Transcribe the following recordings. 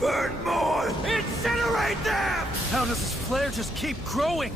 Burn more! Incinerate them! How does this flare just keep growing?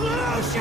Lucius!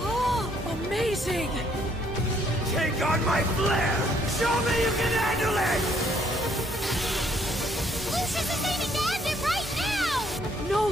Oh, amazing! Take on my flare! Show me you can handle it!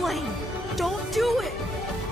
Now! No, Lain! Don't do it!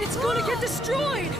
It's gonna get destroyed!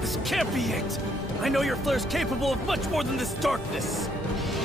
This can't be it! I know your flare's capable of much more than this darkness!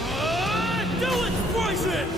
Ah, do it, poison!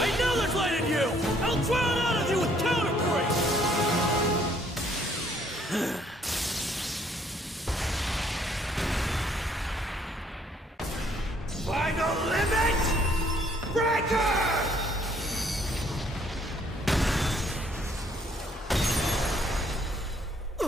I know there's light in you! I'll drown out of you with counterpoint! Breaker!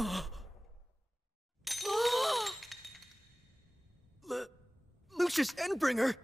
Lucius Endbringer!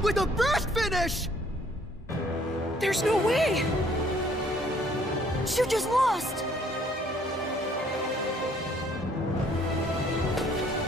With a burst finish! There's no way! You just lost!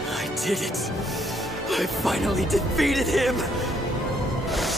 I did it! I finally defeated him!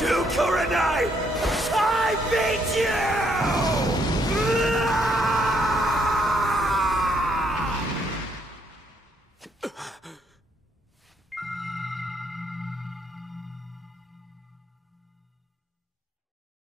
Shu Kurenai!